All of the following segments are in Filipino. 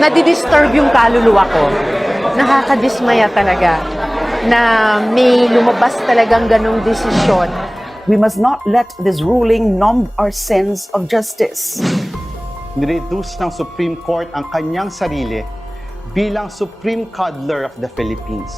nadidisturb yung kaluluwa ko. Nakakadismaya talaga na may lumabas talagang ganong desisyon. We must not let this ruling numb our sense of justice. nireduce ng Supreme Court ang kanyang sarili bilang Supreme Coddler of the Philippines.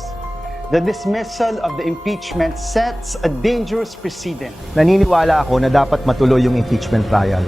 The dismissal of the impeachment sets a dangerous precedent. Naniniwala ako na dapat matuloy yung impeachment trial.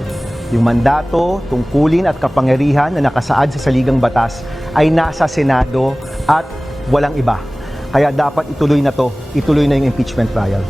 Yung mandato, tungkulin at kapangyarihan na nakasaad sa saligang batas ay nasa Senado at walang iba. Kaya dapat ituloy na to, ituloy na yung impeachment trial.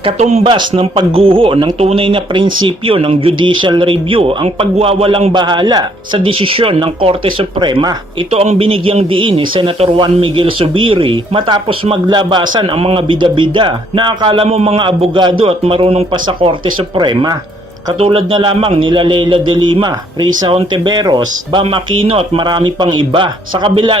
Katumbas ng pagguho ng tunay na prinsipyo ng judicial review ang pagwawalang bahala sa desisyon ng Korte Suprema. Ito ang binigyang diin ni Senator Juan Miguel Subiri matapos maglabasan ang mga bida-bida na akala mo mga abogado at marunong pa sa Korte Suprema. Katulad na lamang nila Leila de Lima, Risa Hontiveros, Bam Aquino at marami pang iba. Sa kabila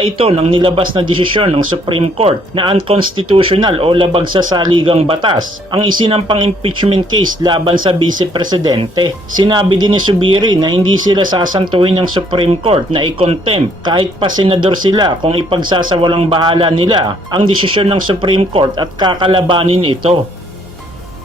ito ng nilabas na desisyon ng Supreme Court na unconstitutional o labag sa saligang batas ang isinampang impeachment case laban sa Vice Presidente. Sinabi din ni Subiri na hindi sila sasantuhin ng Supreme Court na i-contempt kahit pa senador sila kung ipagsasawalang bahala nila ang desisyon ng Supreme Court at kakalabanin ito.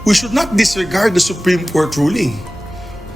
we should not disregard the Supreme Court ruling.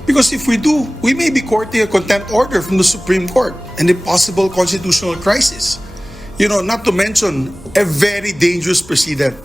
Because if we do, we may be courting a contempt order from the Supreme Court and a possible constitutional crisis. You know, not to mention a very dangerous precedent.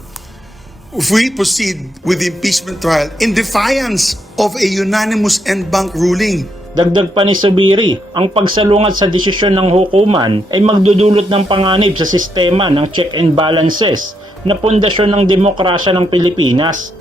If we proceed with the impeachment trial in defiance of a unanimous en banc ruling, Dagdag pa ni Subiri, ang pagsalungat sa desisyon ng hukuman ay magdudulot ng panganib sa sistema ng check and balances na pundasyon ng demokrasya ng Pilipinas.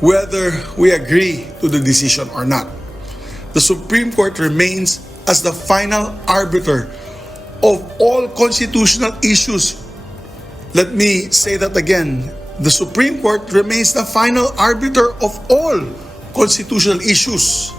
whether we agree to the decision or not. The Supreme Court remains as the final arbiter of all constitutional issues. Let me say that again. The Supreme Court remains the final arbiter of all constitutional issues,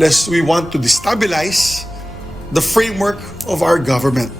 lest we want to destabilize the framework of our government.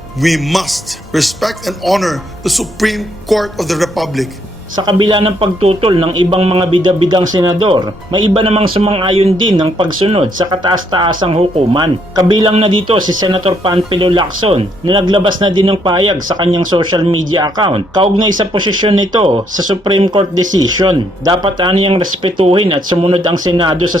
We must respect and honor the Supreme Court of the Republic. Sa kabila ng pagtutol ng ibang mga bidabidang senador, may iba namang sumang-ayon din ng pagsunod sa kataas-taasang hukuman. Kabilang na dito si Senator Panfilo Lacson na naglabas na din ng payag sa kanyang social media account kaugnay sa posisyon nito sa Supreme Court decision. Dapat aniyang respetuhin at sumunod ang Senado sa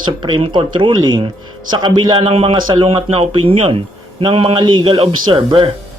Supreme Court ruling sa kabila ng mga salungat na opinyon ng mga legal observer.